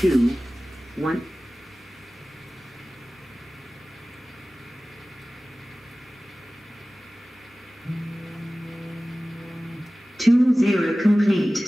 two, one. Two zero complete.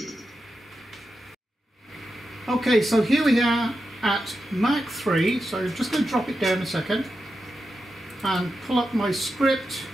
Okay, so here we are at Mach 3. So I'm just going to drop it down a second and pull up my script.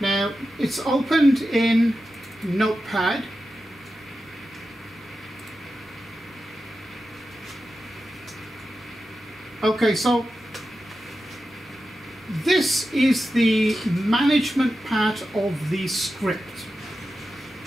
Now, it's opened in Notepad. Okay, so this is the management part of the script.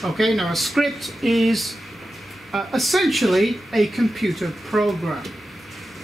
Okay, now a script is uh, essentially a computer program.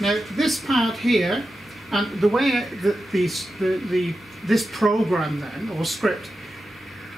Now this part here, and the way that these, the, the, this program then, or script,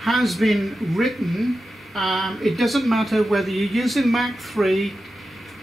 has been written, um, it doesn't matter whether you're using Mach 3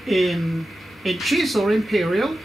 in inches or imperial,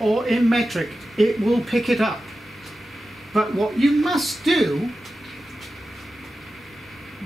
or in metric, it will pick it up. But what you must do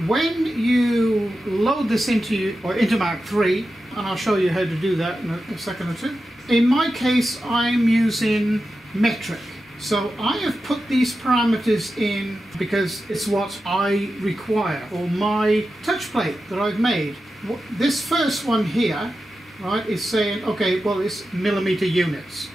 when you load this into or into Mach 3, and I'll show you how to do that in a, a second or two. In my case, I'm using metric. So I have put these parameters in because it's what I require, or my touch plate that I've made. This first one here, right, is saying, okay, well, it's millimeter units.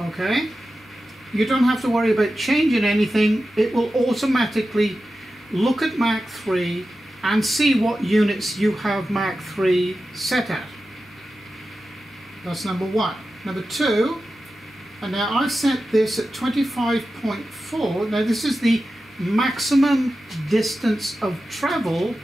Okay? You don't have to worry about changing anything. It will automatically look at Mach 3 and see what units you have Mach 3 set at. That's number one. Number two, and now I've set this at 25.4. Now this is the maximum distance of travel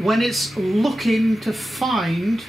when it's looking to find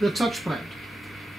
the touch plate.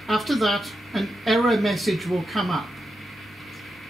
After that, an error message will come up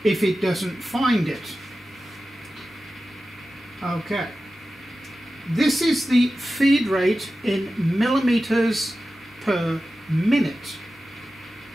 if it doesn't find it. Okay. This is the feed rate in millimeters per minute.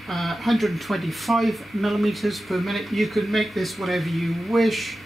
Uh, 125 millimeters per minute. You can make this whatever you wish,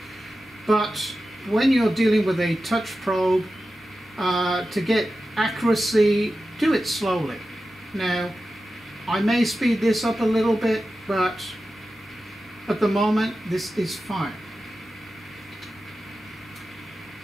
but when you're dealing with a touch probe, uh, to get accuracy, do it slowly. Now, I may speed this up a little bit, but at the moment, this is fine.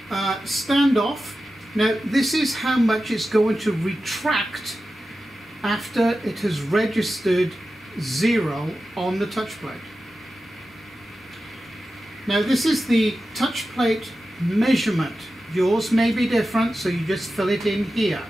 Uh, standoff. Now, this is how much it's going to retract after it has registered zero on the touch plate. Now, this is the touch plate measurement. Yours may be different, so you just fill it in here.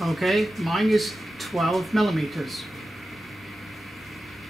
Okay, mine is 12 millimeters.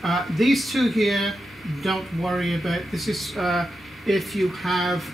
Uh, these two here, don't worry about. This is uh, if you have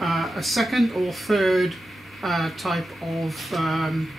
uh, a second or third uh, type of, um,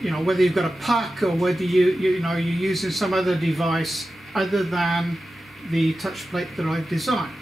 you know, whether you've got a puck or whether you, you, you know, you're using some other device other than the touch plate that I've designed.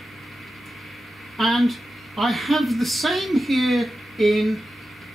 And I have the same here in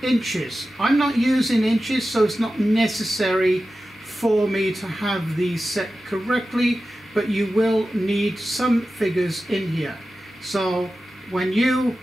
inches. I'm not using inches, so it's not necessary for me to have these set correctly, but you will need some figures in here. So when you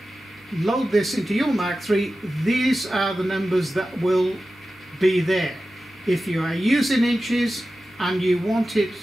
load this into your Mach 3, these are the numbers that will be there. If you are using inches and you want it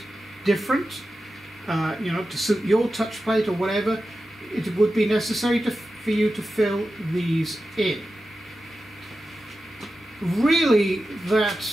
different, uh, you know, to suit your touch plate or whatever, it would be necessary to, for you to fill these in. Really, that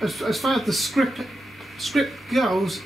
as, as far as the script script goes,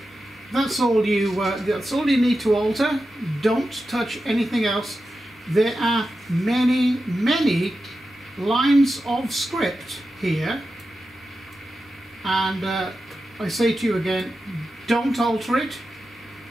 that's all you uh, that's all you need to alter. Don't touch anything else there are many, many lines of script here. And uh, I say to you again, don't alter it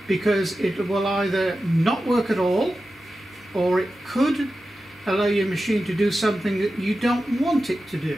because it will either not work at all or it could allow your machine to do something that you don't want it to do.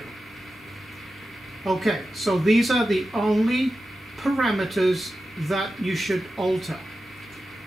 Okay, so these are the only parameters that you should alter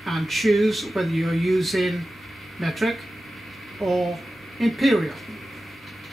and choose whether you're using metric or imperial.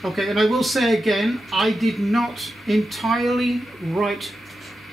Okay, and I will say again, I did not entirely write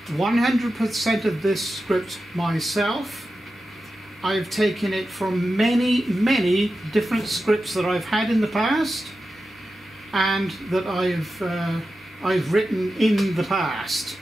100% of this script myself. I've taken it from many, many different scripts that I've had in the past and that I've uh, I've written in the past,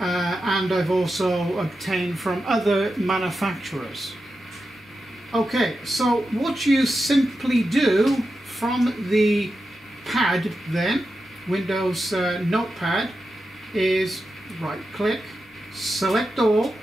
uh, and I've also obtained from other manufacturers. Okay, so what you simply do from the pad then, Windows uh, Notepad, is right click, select all,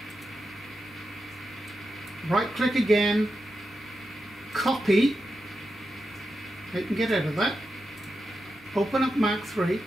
right click again, copy, you can get out of that, open up Mach 3,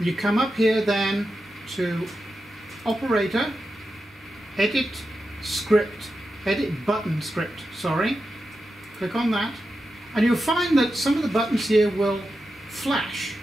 you come up here then to operator, edit script, edit button script, sorry, click on that, and you'll find that some of the buttons here will flash.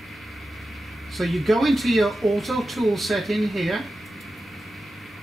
So you go into your auto tool setting here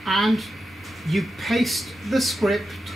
and you paste the script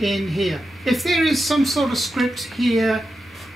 in here. If there is some sort of script here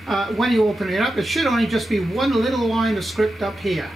uh, when you open it up, it should only just be one little line of script up here.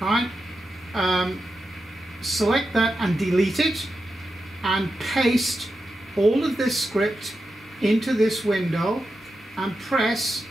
Right? Um, select that and delete it and paste all of this script into this window and press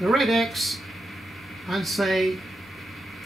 the red X and say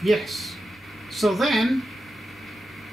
yes. So then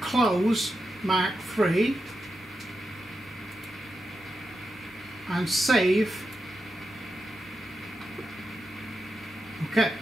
close Mach 3 and save. Okay.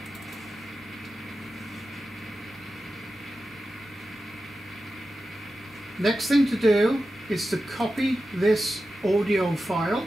Next thing to do is to copy this audio file.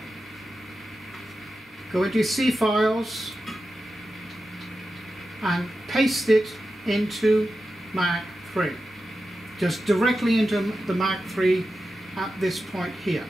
Go into C files and paste it into Mach 3. Just directly into the Mach 3 at this point here.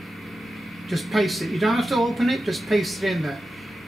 Just paste it. You don't have to open it, just paste it in there.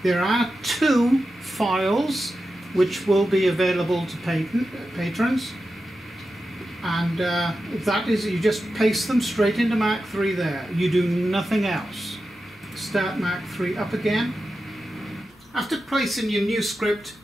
There are two files which will be available to patrons and uh, that is you just paste them straight into Mach 3 there. You do nothing else. Start Mach 3 up again. After placing your new script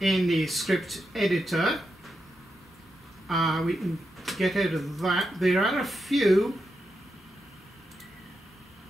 in the script editor uh, we can get out of that. There are a few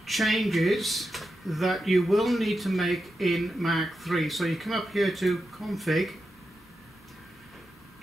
changes that you will need to make in Mach 3 so you come up here to config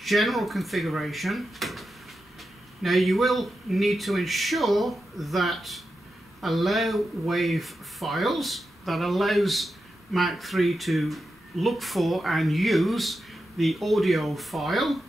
general configuration. Now you will need to ensure that allow wave files that allows Mach 3 to look for and use the audio file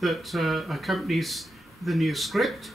that uh, accompanies the new script.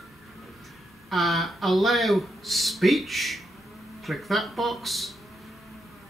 Uh, allow speech, click that box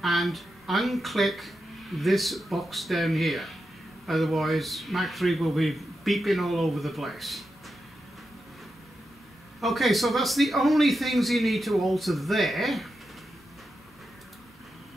and unclick this box down here. Otherwise, Mach 3 will be beeping all over the place. Okay, so that's the only things you need to alter there.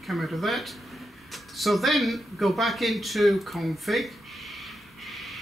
Come out of that. So then go back into config,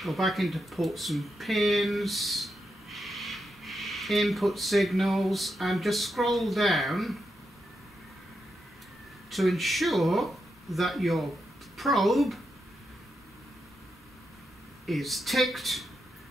go back into ports and pins, input signals, and just scroll down to ensure that your probe is ticked.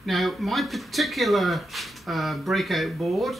Now my particular uh, breakout board,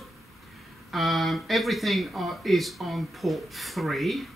um, everything are, is on port 3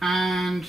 and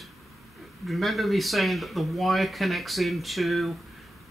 remember me saying that the wire connects into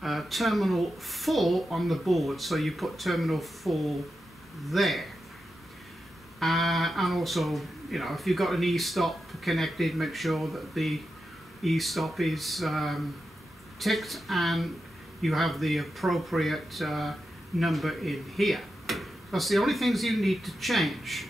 uh, terminal 4 on the board. So you put terminal 4 there. Uh, and also you know if you've got an e-stop connected make sure that the e-stop is um, ticked and you have the appropriate uh, number in here. That's the only things you need to change.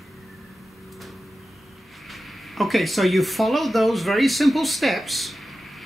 Okay, so you follow those very simple steps,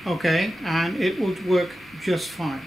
okay, and it will work just fine.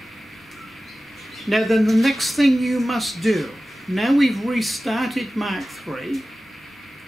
Now then the next thing you must do, now we've restarted Mach 3,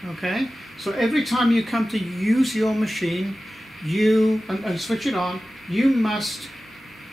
okay, so every time you come to use your machine, you, and, and switch it on, you must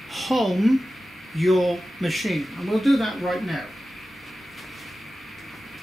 home your machine. And we'll do that right now.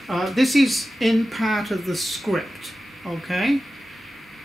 Uh, this is in part of the script, okay?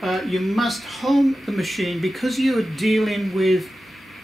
Uh, you must home the machine because you're dealing with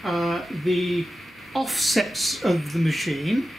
uh, the offsets of the machine,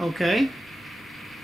okay?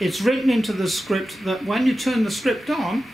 It's written into the script that when you turn the script on,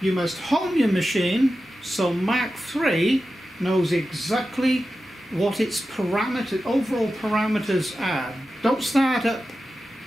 you must home your machine so Mach 3 knows exactly what its parameter, overall parameters are. Don't start up,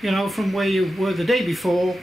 you know, from where you were the day before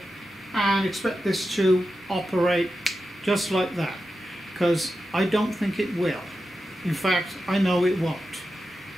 and expect this to operate just like that because I don't think it will. In fact, I know it won't.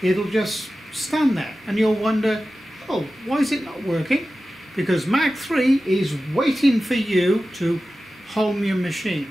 It'll just stand there and you'll wonder, oh, why is it not working? Because Mach 3 is waiting for you to home your machine.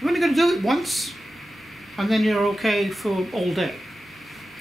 You're only going to do it once and then you're okay for all day.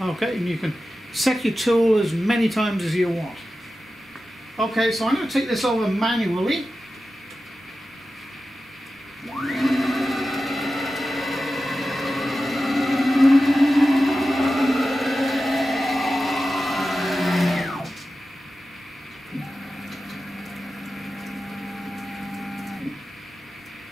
Okay, and you can set your tool as many times as you want. Okay, so I'm going to take this over manually.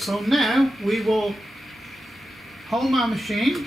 So now we will home our machine.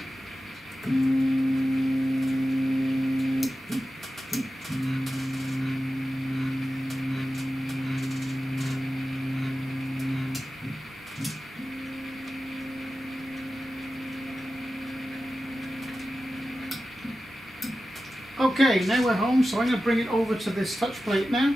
Okay, now we're home, so I'm going to bring it over to this touch plate now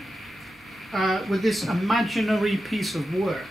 uh, with this imaginary piece of work.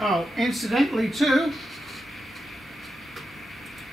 Oh, incidentally too,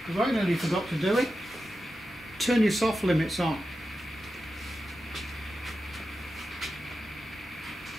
because I nearly forgot to do it, turn your soft limits on.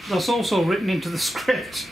That's also written into the script.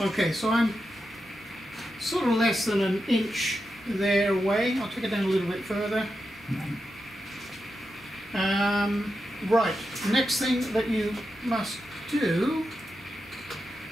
Okay, so I'm sort of less than an inch there away. I'll take it down a little bit further. Um, right, next thing that you must do,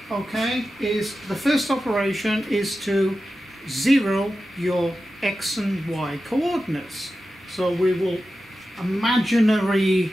okay, is the first operation is to zero your x and y coordinates. So we will imaginary,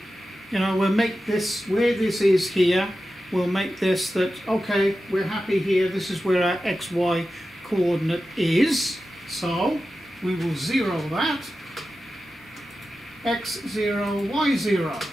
you know, we'll make this, where this is here, we'll make this that, okay, we're happy here, this is where our xy coordinate is. So we will zero that. x0, y0.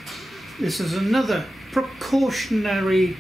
This is another precautionary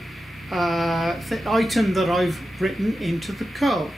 uh, item that I've written into the code.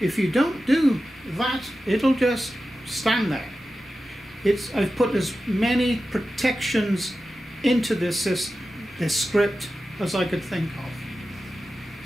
If you don't do that, it'll just stand there. It's, I've put as many protections into this, this, this script as I could think of.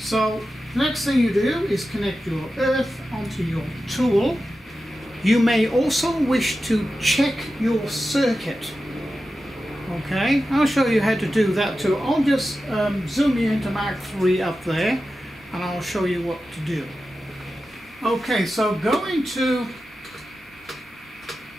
So next thing you do is connect your earth onto your tool. You may also wish to check your circuit. Okay, I'll show you how to do that too. I'll just um, zoom you into Mach 3 up there and I'll show you what to do. Okay, so going to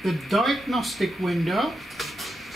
the diagnostic window,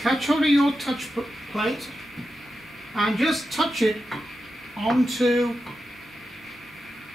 catch hold of your touch plate and just touch it onto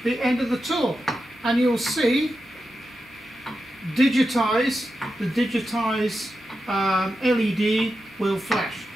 the end of the tool and you'll see digitize, the digitize um, LED will flash.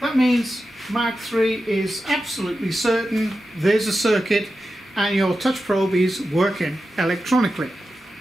That means Mach 3 is absolutely certain there's a circuit and your touch probe is working electronically.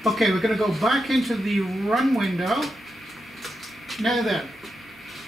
Okay, we're going to go back into the run window. Now then,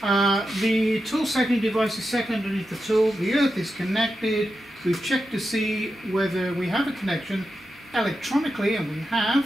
uh, the tool setting device is set underneath the tool. The earth is connected. We've checked to see whether we have a connection electronically, and we have.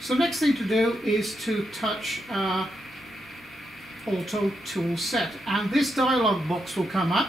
So next thing to do is to touch uh, Auto Tool Set. And this dialog box will come up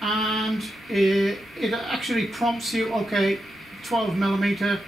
and it, it actually prompts you, okay, 12 millimeter.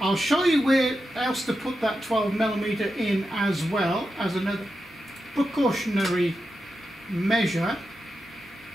I'll show you where else to put that 12 millimeter in as well as another precautionary measure.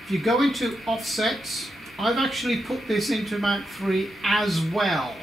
If you go into offsets, I've actually put this into Mach 3 as well.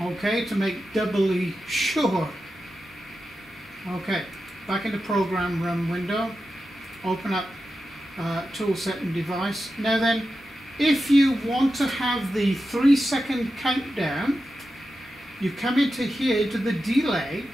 Okay, to make doubly sure. Okay, back in the program run window, open up uh, tool setting device. Now then, if you want to have the three second countdown, you come into here to the delay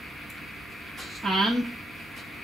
and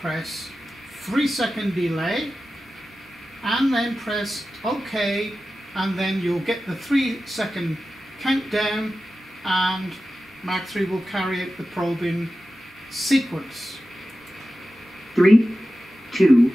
press three second delay and then press OK and then you'll get the three second countdown and Mach 3 will carry out the probing sequence. Three, two,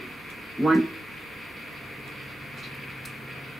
one.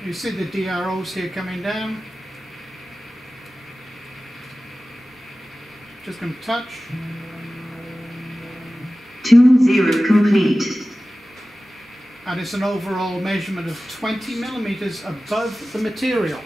You see the DROs here coming down. Just going to touch. Two zero complete. And it's an overall measurement of 20 millimeters above the material.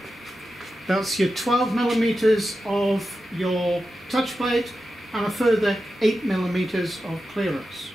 That's your 12 millimeters of your touch plate and a further 8 millimeters of clearance.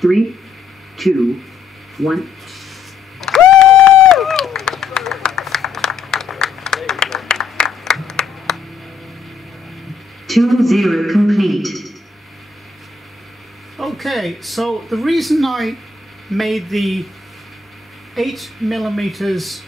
Three, two, one. Two zero complete. Okay, so the reason I made the 8 millimeters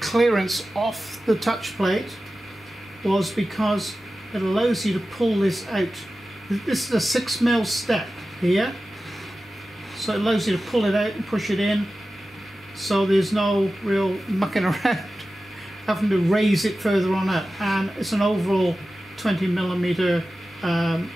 clearance off the touch plate was because it allows you to pull this out. This is a 6 mil step here, so it allows you to pull it out and push it in so there's no real mucking around having to raise it further on up and it's an overall 20 millimeter um,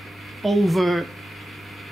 over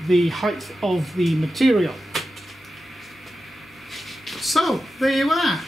the height of the material. So there you are.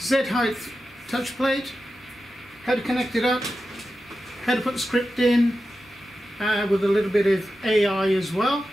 Z height touch plate, how to connect it up, how to put the script in uh, with a little bit of AI as well.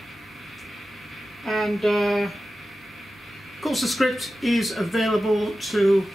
And uh, of course the script is available to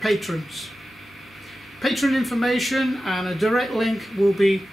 patrons. Patron information and a direct link will be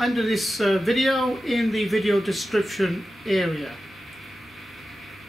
under this uh, video in the video description area.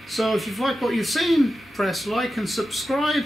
So if you've liked what you've seen, press like and subscribe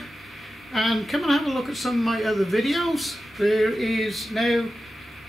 and come and have a look at some of my other videos. There is now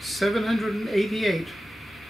788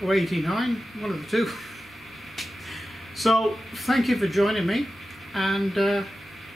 or 89, one of the two. So thank you for joining me and uh,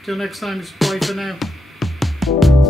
till next time, it's bye for now.